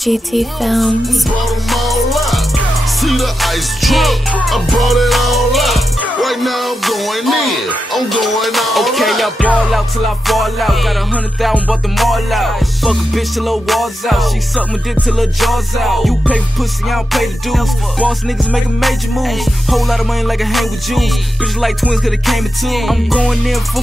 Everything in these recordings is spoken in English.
GT Films. Brought 'em all out. See the ice drip. I brought it all out. Right now I'm going in. I'm going all Okay, Ball out till I fall out. Got a hundred thousand, bought them all out. Fuck a bitch till her walls out. She suck my dick till her jaws out. You pay for pussy, I don't pay the dues. Boss niggas making major moves. Whole lot of money like I hang with Jews. Bitches like twins cause they came in two. I'm going in for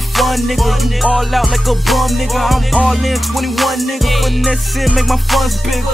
fun, nigga. You all out like a bum, nigga. I'm all in 21, nigga. Finesse it, make my funds bigger.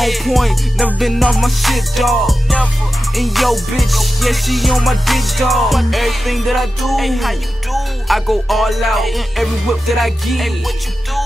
On point, never been off my shit, dog. And yo, bitch, yeah, she on my dick, dog. Everything that I do, I go all out. In every whip that I get,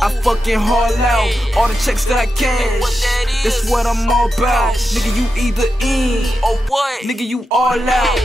I fucking haul out. All the checks that I cash, that's what I'm all about. Nigga, you either in or what? Nigga, you all out.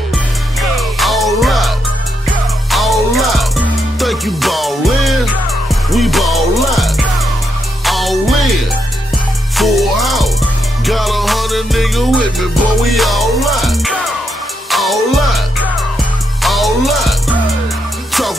All out. All out. Thank you, ballin'. We ball out. All in. Full house. Got a hundred nigga with me, boy. We all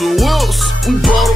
All Wills. We brought.